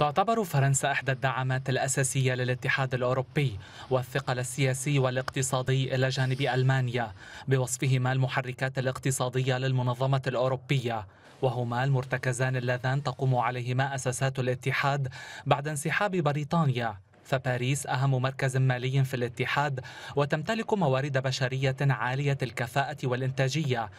تعتبر فرنسا إحدى الدعامات الأساسية للاتحاد الأوروبي والثقل السياسي والاقتصادي إلى جانب ألمانيا بوصفهما المحركات الاقتصادية للمنظمة الأوروبية وهما المرتكزان اللذان تقوم عليهما أساسات الاتحاد بعد انسحاب بريطانيا. فباريس أهم مركز مالي في الاتحاد وتمتلك موارد بشرية عالية الكفاءة والإنتاجية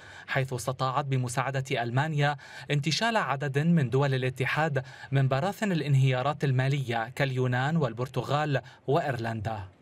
حيث استطاعت بمساعدة ألمانيا انتشال عدد من دول الاتحاد من براثن الانهيارات المالية كاليونان والبرتغال وإيرلندا.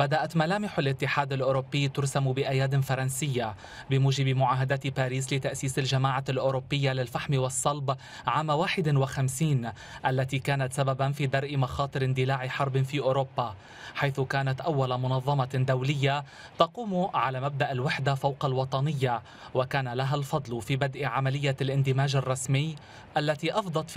بدأت ملامح الاتحاد الأوروبي ترسم بأياد فرنسية بموجب معاهدة باريس لتأسيس الجماعة الأوروبية للفحم والصلب عام 51 التي كانت سببا في درء مخاطر اندلاع حرب في أوروبا حيث كانت أول منظمة دولية تقوم على مبدأ الوحدة فوق الوطنية وكان لها الفضل في بدء عملية الاندماج الرسمي التي أفضت في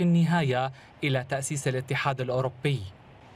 النهاية إلى تأسيس الاتحاد الأوروبي.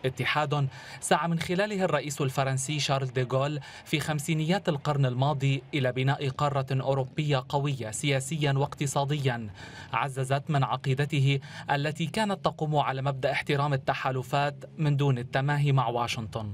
اتحاد. سعى من خلاله الرئيس الفرنسي شارل ديغول في خمسينيات القرن الماضي إلى بناء قارة أوروبية قوية سياسيا واقتصاديا. عززت من عقيدته التي كانت تقوم على مبدأ احترام التحالفات من دون التماهي مع واشنطن.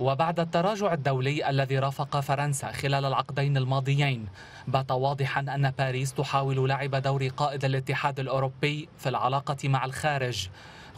وبعد التراجع الدولي الذي رافق فرنسا خلال العقدين الماضيين بات واضحا أن باريس تحاول لعب دور قائد الاتحاد الأوروبي في العلاقة مع الخارج.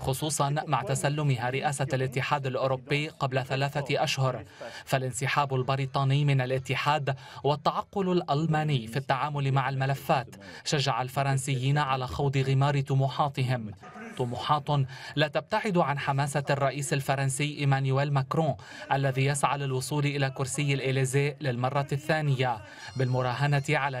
خصوصا مع تسلمها رئاسة الاتحاد الأوروبي قبل ثلاثة أشهر. فالانسحاب البريطاني من الاتحاد والتعقل الألماني في التعامل مع الملفات شجع الفرنسيين على خوض غمار طموحاتهم. طموحات لا تبتعد عن حماسة الرئيس الفرنسي إيمانويل ماكرون الذي يسعى للوصول إلى كرسي الإليزي للمرة الثانية بالمراهنة على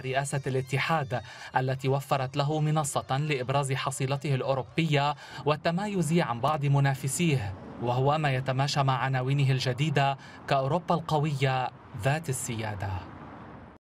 رئاسة الاتحاد التي وفرت له منصة لإبراز حصيلته الأوروبية والتمايز عن بعض منافسيه وهو ما يتماشى مع عناوينه الجديدة كأوروبا القوية ذات السيادة.